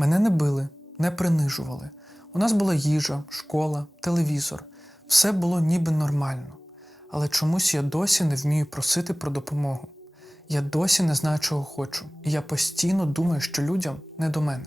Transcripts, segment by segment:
Мене не били, не принижували. У нас була їжа, школа, телевізор. Все було ніби нормально. Але чомусь я досі не вмію просити про допомогу. Я досі не знаю, чого хочу, і я постійно думаю, що людям не до мене.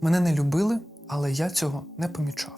Мене не любили, але я цього не помічав.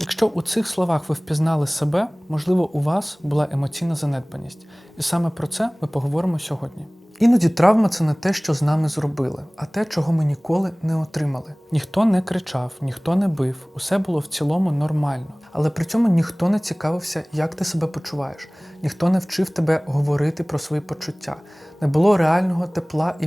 Якщо у цих словах ви впізнали себе, можливо, у вас була емоційна занедбаність. І саме про це ми поговоримо сьогодні. Іноді травма це не те, що з нами зробили, а те, чого ми ніколи не отримали. Ніхто не кричав, ніхто не бив, усе було в цілому нормально. Але при цьому ніхто не цікавився, як ти себе почуваєш, ніхто не вчив тебе говорити про свої почуття, не було реального тепла і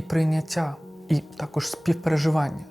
прийняття, і також співпереживання.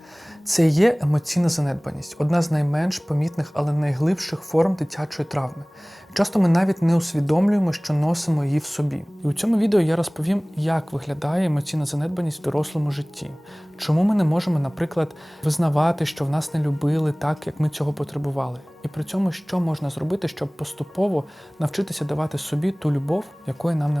Це є емоційна занедбаність, одна з найменш помітних, але найглибших форм дитячої травми. Часто ми навіть не усвідомлюємо, що носимо її в собі. І у цьому відео я розповім, як виглядає емоційна занедбаність в дорослому житті, чому ми не можемо, наприклад, визнавати, що в нас не любили так, як ми цього потребували, і при цьому, що можна зробити, щоб поступово навчитися давати собі ту любов, якої нам не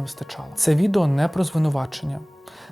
вистачало. Це відео не про звинувачення.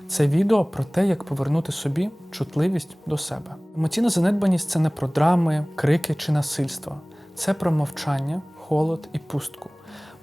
Це відео про те, як повернути собі чутливість до себе. Емоційна занедбаність це не про драми, крики чи насильство. Це про мовчання, холод і пустку.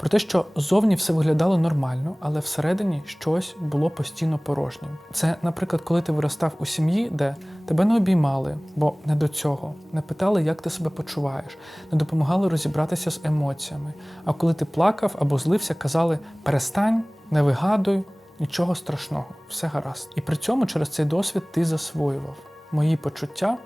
Про те, що зовні все виглядало нормально, але всередині щось було постійно порожнім. Це, наприклад, коли ти виростав у сім'ї, де тебе не обіймали, бо не до цього, не питали, як ти себе почуваєш, не допомагали розібратися з емоціями. А коли ти плакав або злився, казали перестань, не вигадуй, нічого страшного, все гаразд. І при цьому через цей досвід ти засвоював. Мої почуття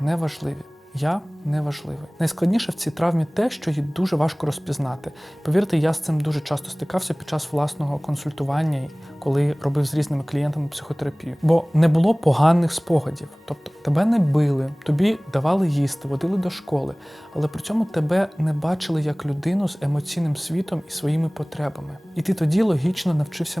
неважливі. Я неважливий. Найскладніше в цій травмі те, що її дуже важко розпізнати. Повірте, я з цим дуже часто стикався під час власного консультування, коли робив з різними клієнтами психотерапію. Бо не було поганих спогадів. Тобто тебе не били, тобі давали їсти, водили до школи, але при цьому тебе не бачили як людину з емоційним світом і своїми потребами. І ти тоді логічно навчився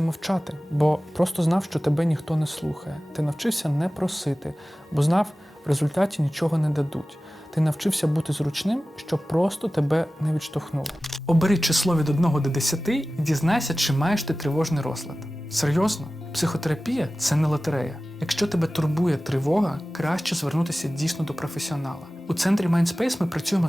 мовчати, бо просто знав, що тебе ніхто не слухає. Ти навчився не просити, бо знав, в результаті нічого не дадуть. Ти навчився бути зручним, щоб просто тебе не відштовхнули. Обери число від 1 до 10 і дізнайся, чи маєш ти тривожний розлад. Серйозно, психотерапія це не лотерея. Якщо тебе турбує тривога, краще звернутися дійсно до професіонала. У центрі Mindspace ми працюємо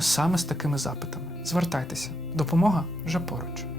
саме з такими запитами. Звертайтеся, допомога вже поруч.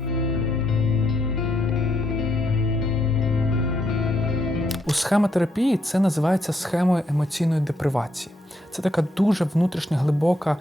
У схемотерапії це називається схемою емоційної депривації. Це така дуже внутрішня глибока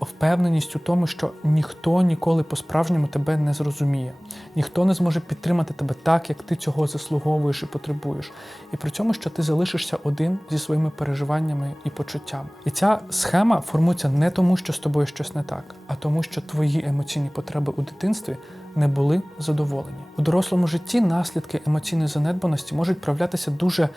впевненість у тому, що ніхто ніколи по-справжньому тебе не зрозуміє, ніхто не зможе підтримати тебе так, як ти цього заслуговуєш і потребуєш. І при цьому, що ти залишишся один зі своїми переживаннями і почуттями. І ця схема формується не тому, що з тобою щось не так, а тому, що твої емоційні потреби у дитинстві не були задоволені. У дорослому житті наслідки емоційної занедбаності можуть проявлятися дуже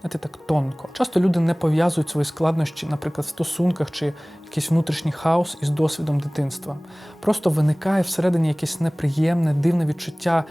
знаєте, так тонко. Часто люди не пов'язують свої складнощі, наприклад, в стосунках чи якийсь внутрішній хаос із досвідом дитинства. Просто виникає всередині якесь неприємне, дивне відчуття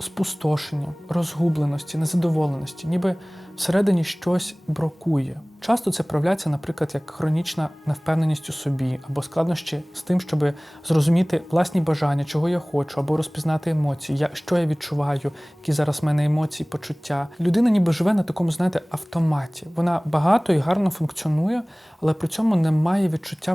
спустошення, розгубленості, незадоволеності, ніби всередині щось бракує. Часто це проявляється, наприклад, як хронічна невпевненість у собі, або складнощі з тим, щоб зрозуміти власні бажання, чого я хочу, або розпізнати емоції, я, що я відчуваю, які зараз в мене емоції, почуття. Людина ніби живе на такому, знаєте, автоматі. Вона багато і гарно функціонує, але при цьому не має відчуття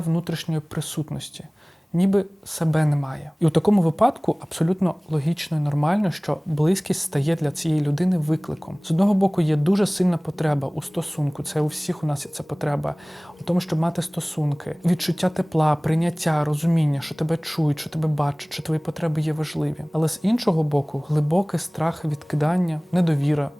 внутрішньої присутності. Ніби себе немає. І у такому випадку абсолютно логічно і нормально, що близькість стає для цієї людини викликом. З одного боку, є дуже сильна потреба у стосунку. Це у всіх у нас є ця потреба у тому, щоб мати стосунки, відчуття тепла, прийняття, розуміння, що тебе чують, що тебе бачать, що твої потреби є важливі. Але з іншого боку, глибокий страх відкидання, недовіра,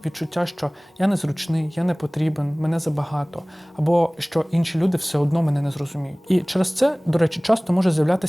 відчуття, що я незручний, я не потрібен, мене забагато, або що інші люди все одно мене не зрозуміють. І через це, до речі, часто може з'являтися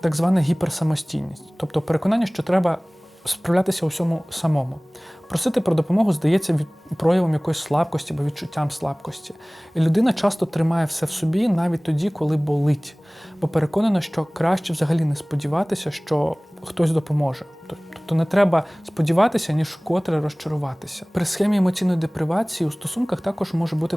так звана гіперсамостійність, тобто переконання, що треба справлятися у всьому самому. Просити про допомогу здається від проявом якоїсь слабкості або відчуттям слабкості. І людина часто тримає все в собі навіть тоді, коли болить, бо переконана, що краще взагалі не сподіватися, що хтось допоможе. Тобто не треба сподіватися, ніж вкотре розчаруватися. При схемі емоційної депривації у стосунках також може бути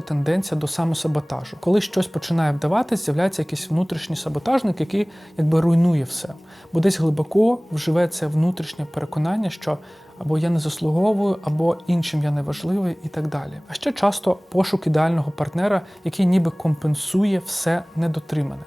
тенденція до самосаботажу. Коли щось починає вдаватись, з'являється якийсь внутрішній саботажник, який якби руйнує все. Бо десь глибоко вживе це внутрішнє переконання, що або я не заслуговую, або іншим я не важливий, і так далі. А ще часто пошук ідеального партнера, який ніби компенсує все недотримане.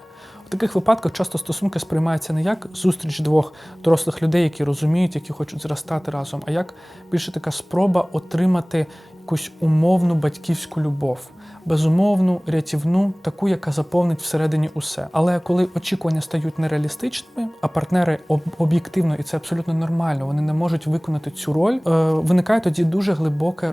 У таких випадках часто стосунки сприймаються не як зустріч двох дорослих людей, які розуміють, які хочуть зростати разом, а як більше така спроба отримати якусь умовну батьківську любов, безумовну, рятівну, таку, яка заповнить всередині усе. Але коли очікування стають нереалістичними, а партнери об'єктивно, і це абсолютно нормально, вони не можуть виконати цю роль, е, виникає тоді дуже глибоке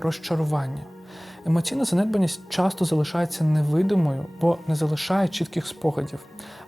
розчарування. Емоційна занедбаність часто залишається невидимою, бо не залишає чітких спогадів.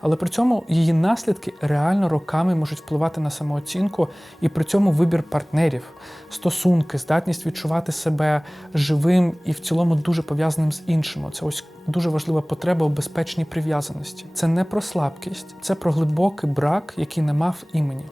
Але при цьому її наслідки реально роками можуть впливати на самооцінку, і при цьому вибір партнерів, стосунки, здатність відчувати себе живим і в цілому дуже пов'язаним з іншими. Це ось дуже важлива потреба у безпечній прив'язаності. Це не про слабкість, це про глибокий брак, який не мав імені.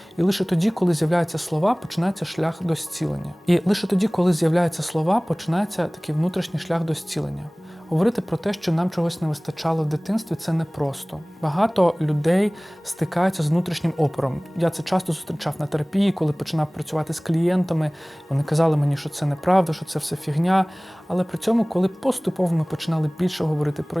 І лише тоді, коли з'являються слова, починається шлях до зцілення. І лише тоді, коли з'являються слова, починається такий внутрішній шлях до зцілення. Говорити про те, що нам чогось не вистачало в дитинстві, це непросто. Багато людей стикаються з внутрішнім опором. Я це часто зустрічав на терапії, коли починав працювати з клієнтами. Вони казали мені, що це неправда, що це все фігня. Але при цьому, коли поступово ми починали більше говорити про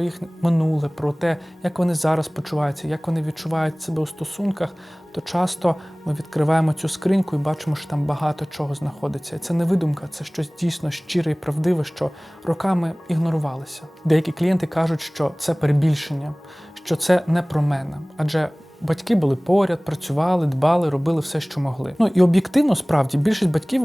їх минуле, про те, як вони зараз почуваються, як вони відчувають себе у стосунках, то часто ми відкриваємо цю скриньку і бачимо, що там багато чого знаходиться. І це не видумка, це щось дійсно щире і правдиве, що роками ігнорувалося. Деякі клієнти кажуть, що це перебільшення, що це не про мене, адже. Батьки були поряд, працювали, дбали, робили все, що могли. Ну і об'єктивно, справді, більшість батьків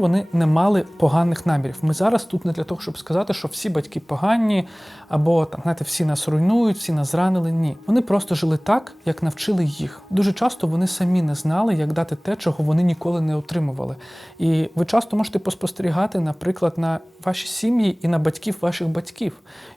вони не мали поганих намірів. Ми зараз тут не для того, щоб сказати, що всі батьки погані, або там, знаєте, всі нас руйнують, всі нас зранили. Ні, вони просто жили так, як навчили їх. Дуже часто вони самі не знали, як дати те, чого вони ніколи не отримували. І ви часто можете поспостерігати, наприклад, на ваші сім'ї і на батьків ваших батьків.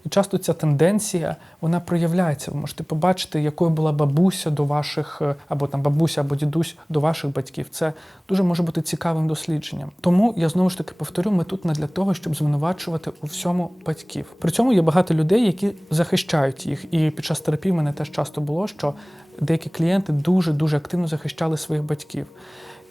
І часто ця тенденція вона проявляється. Ви можете побачити, якою була бабуся до ваших, е, або там бабуся, або дідусь до ваших батьків. Це дуже може бути цікавим дослідженням. Тому я знову ж таки повторю, ми тут не для того, щоб звинувачувати у всьому батьків. При цьому є багато людей, які захищають їх. І під час терапії в мене теж часто було, що деякі клієнти дуже дуже активно захищали своїх батьків.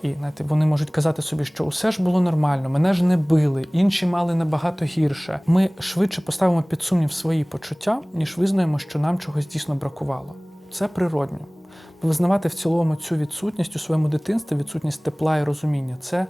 І знаєте, вони можуть казати собі, що усе ж було нормально, мене ж не били, інші мали набагато гірше. Ми швидше поставимо під сумнів свої почуття, ніж визнаємо, що нам чогось дійсно бракувало. Це природньо. Визнавати в цілому цю відсутність у своєму дитинстві, відсутність тепла і розуміння це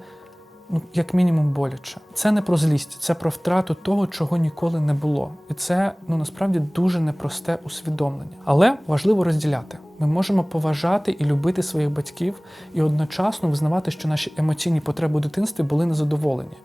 ну, як мінімум боляче. Це не про злість, це про втрату того, чого ніколи не було. І це ну насправді дуже непросте усвідомлення. Але важливо розділяти. Ми можемо поважати і любити своїх батьків і одночасно визнавати, що наші емоційні потреби у дитинстві були незадоволені.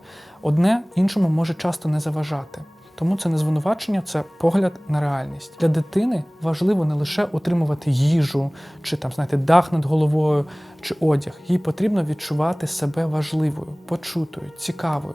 Одне іншому може часто не заважати. Тому це не звинувачення, це погляд на реальність. Для дитини важливо не лише отримувати їжу, чи там, знаєте, дах над головою, чи одяг. Їй потрібно відчувати себе важливою, почутою, цікавою.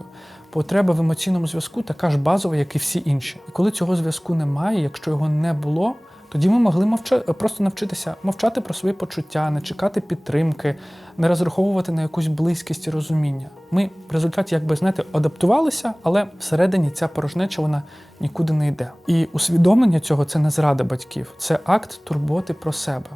Потреба в емоційному зв'язку така ж базова, як і всі інші. І коли цього зв'язку немає, якщо його не було, тоді ми могли мовча... просто навчитися мовчати про свої почуття, не чекати підтримки, не розраховувати на якусь близькість і розуміння. Ми в результаті, якби знаєте, адаптувалися, але всередині ця порожнеча вона нікуди не йде. І усвідомлення цього це не зрада батьків, це акт турботи про себе.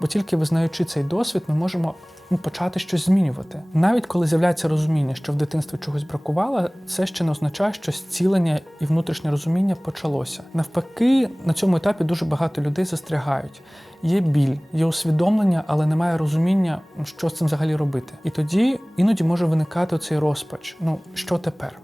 Бо тільки визнаючи цей досвід, ми можемо ну, почати щось змінювати. Навіть коли з'являється розуміння, що в дитинстві чогось бракувало, це ще не означає, що зцілення і внутрішнє розуміння почалося. Навпаки, на цьому етапі дуже багато людей застрягають. Є біль, є усвідомлення, але немає розуміння, що з цим взагалі робити. І тоді іноді може виникати цей розпач. Ну що тепер?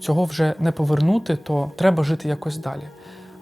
Цього вже не повернути, то треба жити якось далі.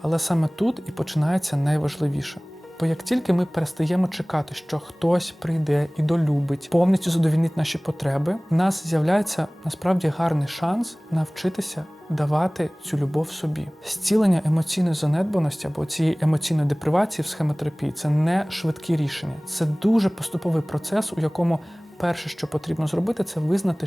Але саме тут і починається найважливіше. Бо як тільки ми перестаємо чекати, що хтось прийде і долюбить, повністю задовільнить наші потреби, в нас з'являється насправді гарний шанс навчитися давати цю любов собі. Зцілення емоційної занедбаності або цієї емоційної депривації в схемотерапії це не швидкі рішення, це дуже поступовий процес, у якому перше, що потрібно зробити, це визнати,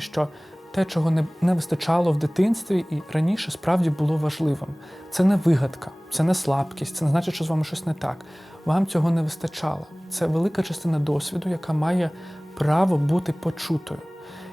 що те, чого не, не вистачало в дитинстві і раніше, справді було важливим. Це не вигадка, це не слабкість, це не значить, що з вами щось не так. Вам цього не вистачало. Це велика частина досвіду, яка має право бути почутою.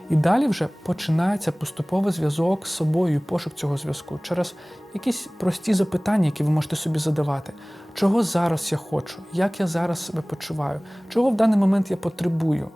І далі вже починається поступовий зв'язок з собою пошук цього зв'язку через якісь прості запитання, які ви можете собі задавати. Чого зараз я хочу? Як я зараз себе почуваю? Чого в даний момент я потребую?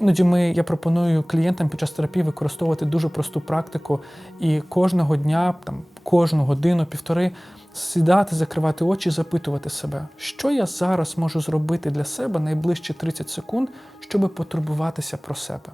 Іноді ми, я пропоную клієнтам під час терапії використовувати дуже просту практику і кожного дня, там, кожну годину, півтори сідати, закривати очі, запитувати себе, що я зараз можу зробити для себе найближчі 30 секунд, щоб потурбуватися про себе.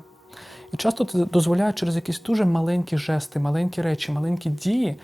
І часто це дозволяє через якісь дуже маленькі жести, маленькі речі, маленькі дії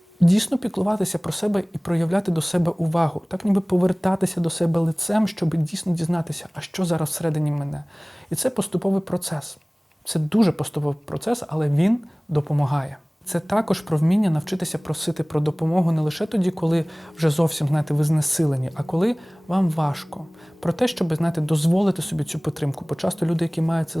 дійсно піклуватися про себе і проявляти до себе увагу, так ніби повертатися до себе лицем, щоб дійсно дізнатися, а що зараз всередині мене. І це поступовий процес. Це дуже поступовий процес, але він допомагає. Це також про вміння навчитися просити про допомогу не лише тоді, коли вже зовсім знаєте, ви знесилені, а коли вам важко. Про те, щоб знаєте, дозволити собі цю підтримку. Бо часто люди, які мають це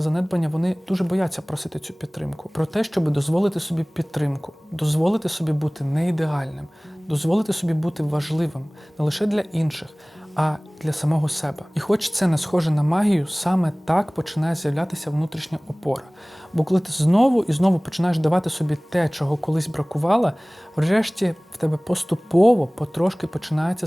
занедбання, вони дуже бояться просити цю підтримку. Про те, щоб дозволити собі підтримку, дозволити собі бути не ідеальним, дозволити собі бути важливим не лише для інших, а для самого себе. І хоч це не схоже на магію, саме так починає з'являтися внутрішня опора. Бо коли ти знову і знову починаєш давати собі те, чого колись бракувало, врешті в тебе поступово, потрошки починається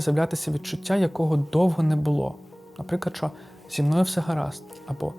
з'являтися відчуття, якого довго не було. Наприклад, що зі мною все гаразд, або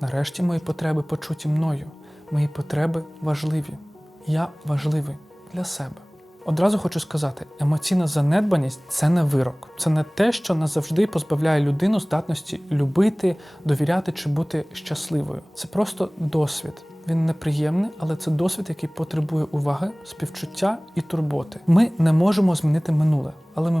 нарешті мої потреби почуті мною, мої потреби важливі. Я важливий для себе. Одразу хочу сказати, емоційна занедбаність це не вирок, це не те, що назавжди позбавляє людину здатності любити, довіряти чи бути щасливою. Це просто досвід. Він неприємний, але це досвід, який потребує уваги, співчуття і турботи. Ми не можемо змінити минуле, але ми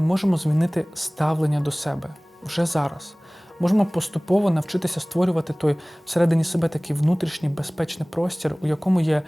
можемо змінити ставлення до себе вже зараз. Можемо поступово навчитися створювати той всередині себе такий внутрішній безпечний простір, у якому є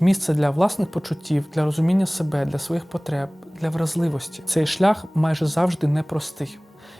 місце для власних почуттів, для розуміння себе, для своїх потреб, для вразливості. Цей шлях майже завжди непростий.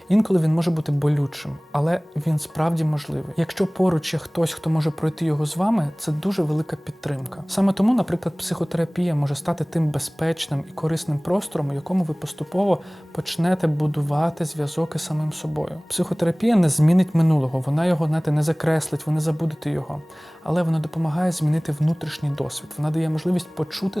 Інколи він може бути болючим, але він справді можливий. Якщо поруч є хтось, хто може пройти його з вами, це дуже велика підтримка. Саме тому, наприклад, психотерапія може стати тим безпечним і корисним простором, у якому ви поступово почнете будувати зв'язок із самим собою. Психотерапія не змінить минулого, вона його знаєте, не закреслить, ви не забудете його. Але вона допомагає змінити внутрішній досвід. Вона дає можливість почути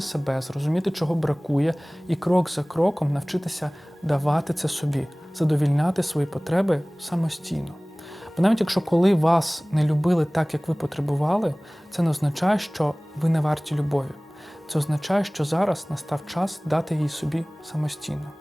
себе, зрозуміти, чого бракує, і крок за кроком навчитися давати це собі, задовільняти свої потреби самостійно. Бо навіть якщо коли вас не любили так, як ви потребували, це не означає, що ви не варті любові. Це означає, що зараз настав час дати їй собі самостійно.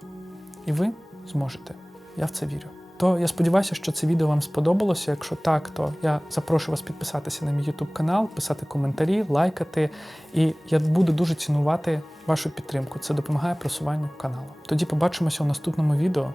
І ви зможете. Я в це вірю. То я сподіваюся, що це відео вам сподобалося. Якщо так, то я запрошую вас підписатися на мій YouTube канал, писати коментарі, лайкати. І я буду дуже цінувати вашу підтримку. Це допомагає просуванню каналу. Тоді побачимося у наступному відео.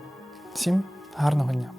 Всім гарного дня!